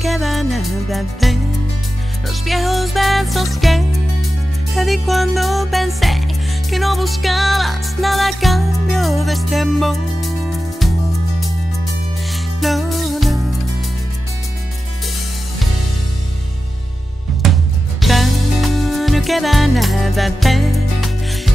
quedan nada de los viejos besos que te di cuando pensé que no buscabas nada a cambio de este amor. No, no. Ya no queda nada de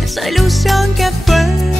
esa ilusión que fue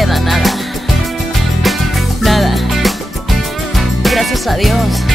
queda nada. Nada. Gracias a Dios.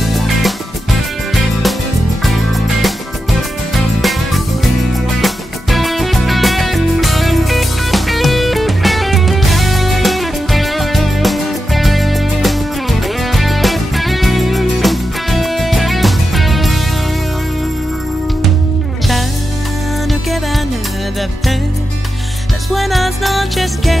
Buenas noches que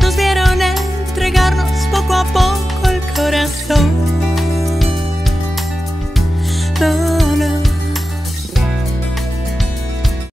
nos vieron entregarnos poco a poco el corazón.